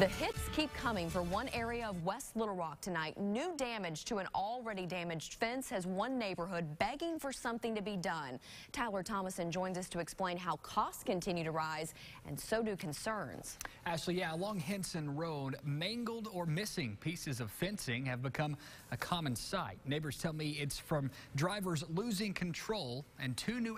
The hits keep coming for one area of West Little Rock tonight. New damage to an already damaged fence has one neighborhood begging for something to be done. Tyler Thomason joins us to explain how costs continue to rise, and so do concerns. Ashley, yeah, along Hinson Road, mangled or missing pieces of fencing have become a common sight. Neighbors tell me it's from drivers losing control, and two new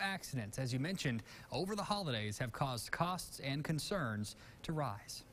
accidents, as you mentioned, over the holidays have caused costs and concerns to rise.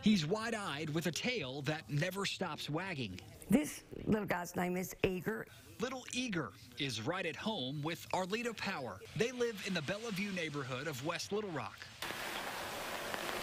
He's wide-eyed with a tail that never stops wagging. This little guy's name is Eager. Little Eager is right at home with Arleta Power. They live in the Bellevue neighborhood of West Little Rock.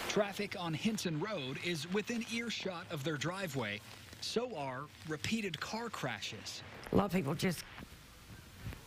Traffic on Hinson Road is within earshot of their driveway. So are repeated car crashes. A lot of people just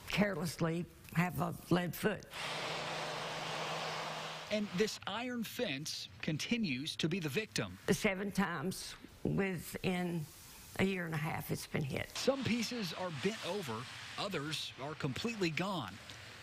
carelessly have a lead foot. And this iron fence continues to be the victim. Seven times within a year and a half it's been hit. Some pieces are bent over, others are completely gone.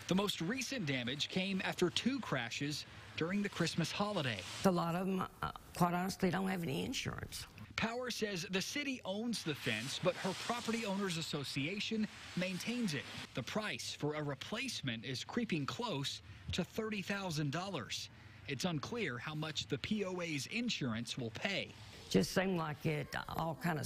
The most recent damage came after two crashes during the Christmas holiday. A lot of them, uh, quite honestly, don't have any insurance. Power says the city owns the fence, but her Property Owners Association maintains it. The price for a replacement is creeping close to $30,000. It's unclear how much the POA's insurance will pay. Just seemed like it all kind of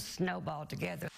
snowballed together.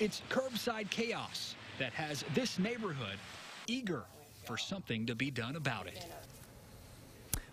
It's curbside chaos that has this neighborhood eager for something to be done about it.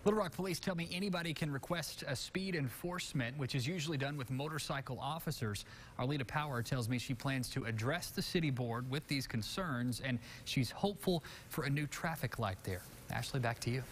Little Rock police tell me anybody can request a speed enforcement, which is usually done with motorcycle officers. Arlita Power tells me she plans to address the city board with these concerns, and she's hopeful for a new traffic light there. Ashley, back to you.